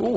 Ooh.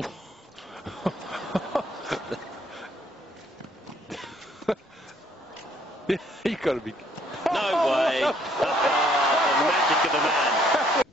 you got to be. No way. Ah, the magic of the man.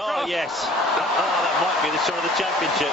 Oh, yes. Oh, that might be the shot of the championship.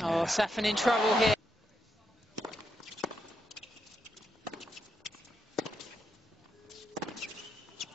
Oh, Safin in trouble here.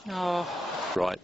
Oh. Right.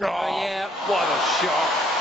Oh, yeah. What a shot.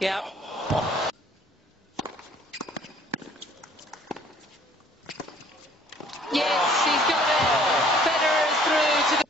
Yeah. Yes, he's got it. Federer is through to the...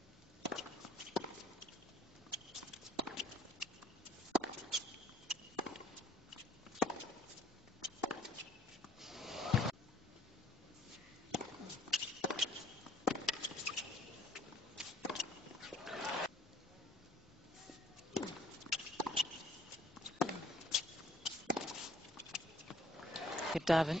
Good diving.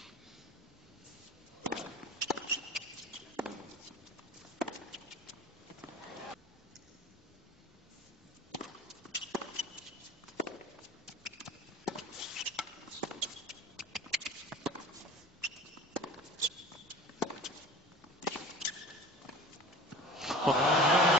oh,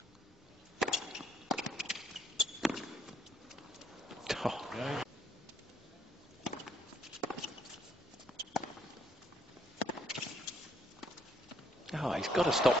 oh, he's got to stop.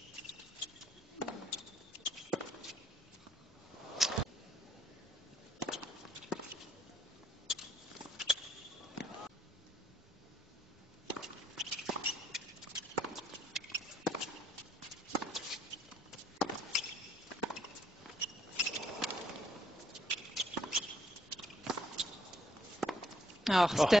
Oh, Oh.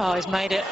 Oh, he's made it.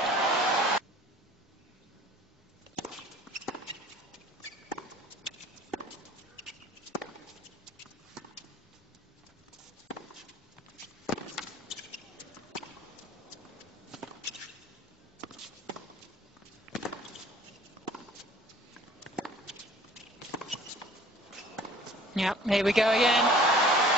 Yep, here we go again.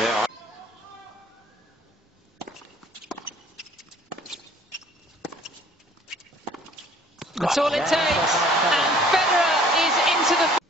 Yeah. That's all it takes. And Federer is into the...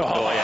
Oh,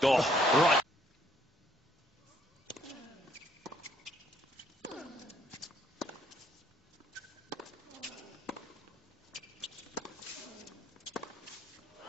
God, right.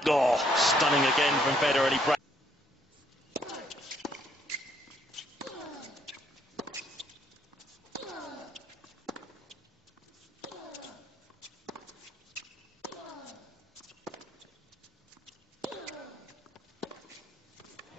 Oh, stunning again from Federer, and he.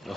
Right.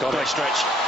Got Great it. stretch.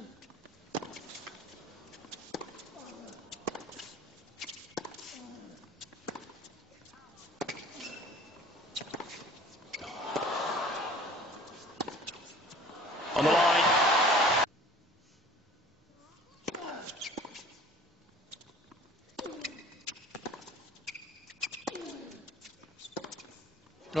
Oh.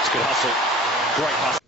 It's good hustle. Great hustle.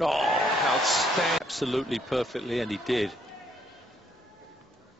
Oh, outstanding. Absolutely perfectly, and he did.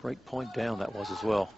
Break point down that was as well.